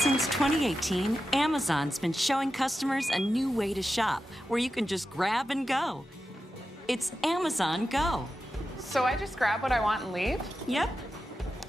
Since 2018, Amazon's been showing customers a new way to shop where you can just grab and go. It's Amazon Go. So I just grab what I want and leave? Yep.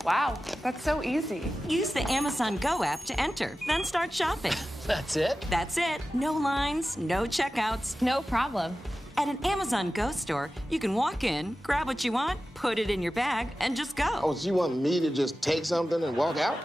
Wow, that's so easy. Use the Amazon Go app to enter, then start shopping. That's it? That's it. No lines, no checkouts. No problem. At an Amazon Go store, you can walk in, grab what you want, put it in your bag, and just go. Oh, so you want me to just take something and walk out?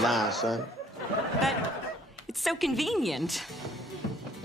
Nah, son. But it's so convenient.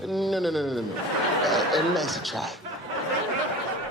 No, no, no, no, no, no. Uh, a try.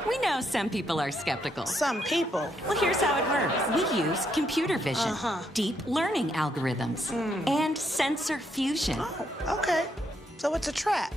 We know some people are skeptical. Some people. Well, here's how it works. We use computer vision, Uh-huh. deep learning algorithms, and sensor fusion. Oh, okay. So it's a trap.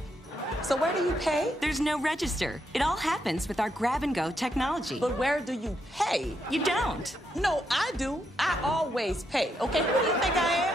So where do you pay? There's no register. It all happens with our grab and go technology. But where do you pay? You don't. No, I do. I always pay. Okay, who do you think I am?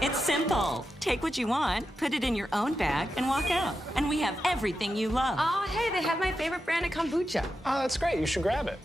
It's simple. Take what you want, put it in your own bag, and walk out. And we have everything you love. Oh, hey, they have my favorite brand of kombucha. Oh, that's great. You should grab it.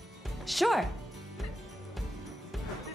Sure.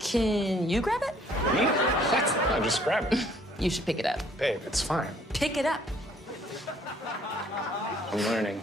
Can you grab it? Me? What? No, just grab it. You should pick it up. Babe, it's fine. Pick it up. I'm learning.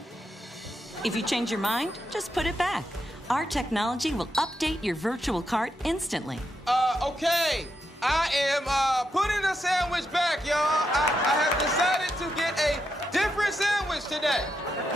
If you change your mind, just put it back. Our technology will update your virtual cart instantly. Uh, okay. I am uh, putting the sandwich back, y'all. I, I have decided to get a different sandwich today.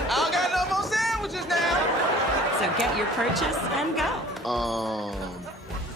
I don't got no more sandwiches now. So get your purchase and go. Um,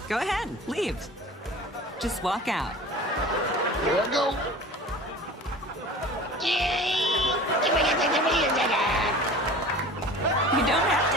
Go ahead, leave. Just walk out. here I go.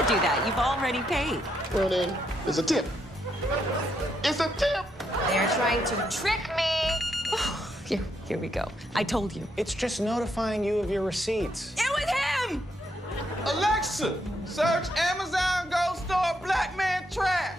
Do that. You've already paid. Well then, it's a tip. It's a tip. They're trying to trick me. Here, here we go. I told you. It's just notifying you of your receipts. It was him! Alexa, search Amazon Go Store Black Man Trap.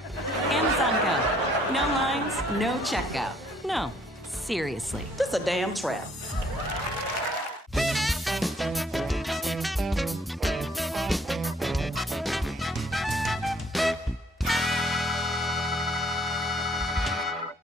Amazon Go. No lines, no checkout. No, seriously. This a damn trap.